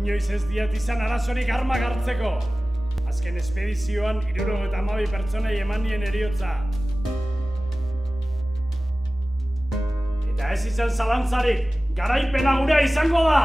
inoiz ez diat izan arazorik armak hartzeko. Azken espedizioan, iruro eta amabi pertsonei eman nien eriotza. Eta ez izan zalantzarik, garaipena gura izango da!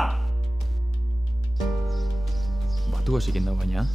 Batu hasikin baina.